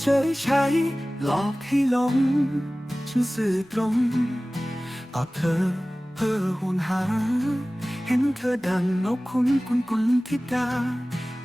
เฉยใช้หลอกให้หลงฉันสื่อตรงเอเธอเพ้อหุนหา เห็นเธอดังนกคุณกุนกุนทิดา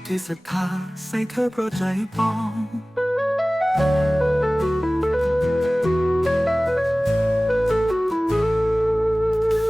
ที่ศรัทธาใส่เธอเพราะใจปอง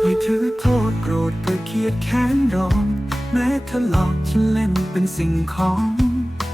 ไม่ถือโทษโกรธเธอเคียดแค้นรอง แม้เธอหลอกฉันเล่นเป็นสิ่งของ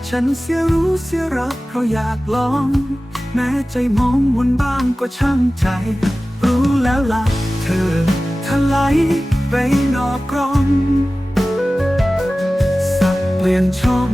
ฉันเสียรู้เสียรักเพราะอยากลอง แม้ใจมองวนบ้างก็ช่างใจ รู้แล้วล่ะเธอทลายไปนอกกรองสับเปลี่ยนช่อง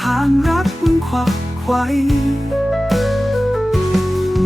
ทางรักควักไขว้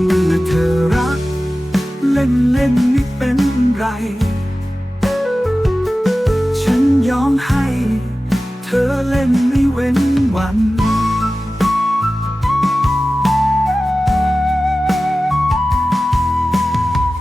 เมื่อเธอ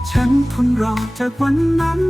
ฉันทนรอจากวันนั้น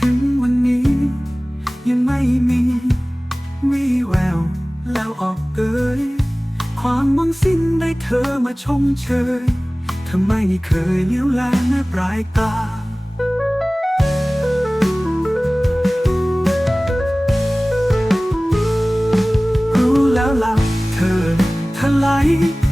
ถึงวันนี้ ยังไม่มีวี่แวว แล้วออกเอ่ยความหวังสิ้นได้เธอมาชมเชยเธอไม่เคยเลี้ยวแลแม้ปลายตา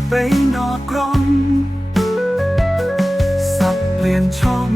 ไปนอกกรองสับเปลี่ยนช่อง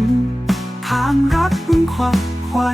ทางรักมึงควักไว้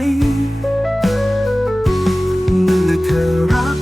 เมื่อเธอรัก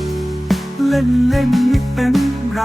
เล่นเล่นไม่เป็นไร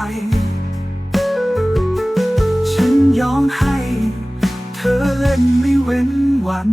ฉันยอมให้ เธอเล่นไม่เว้นวัน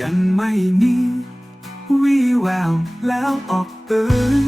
ยังไม่มีวี่แววแล้วออกตื่น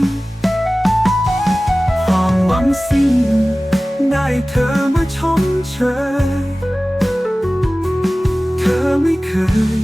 ความหวังสิ้นได้เธอมาชมเชยเธอไม่เคย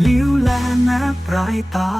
เลี้ยวแลแม้ปลายตา